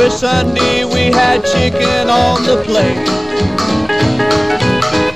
Every Sunday we had chicken on the plate.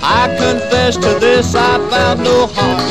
I confess to this, I found no harm.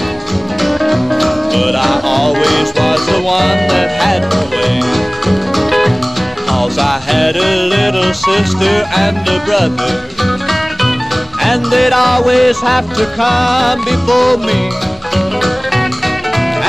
But I always was the one that had to wait. Cause I had a little sister and a brother. And they'd always have to come before me.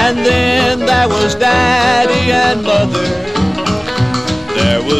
And then there was daddy and mother.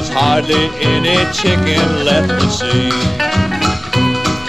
There was hardly any chicken left to see.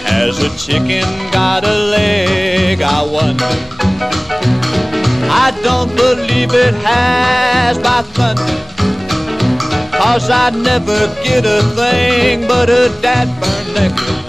Has a chicken got a leg, I wonder? I don't believe it has by thunder. Cause I never get a thing but a dad burn necklace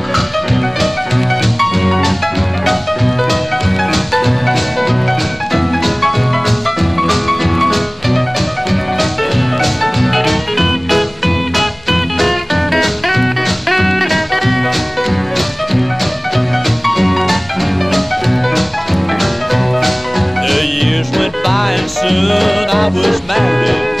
and soon I was married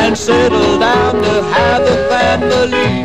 and settled down to have a family.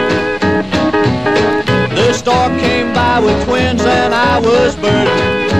The stork came by with twins and I was burdened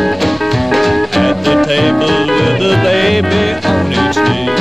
at the table with a baby on each knee.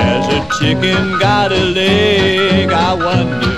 Has a chicken got a leg, I wonder?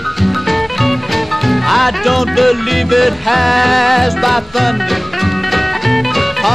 I don't believe it has by thunder.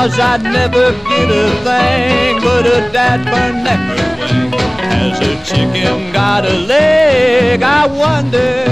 Cause I'd never get a thing but a dad burn necklace wing. Has a chicken got a leg? I wonder.